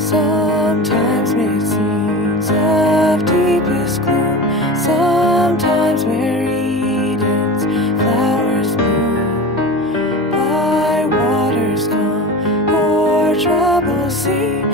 Sometimes mid scenes of deepest gloom. Sometimes where Eden's flowers bloom, by waters calm or troubled sea.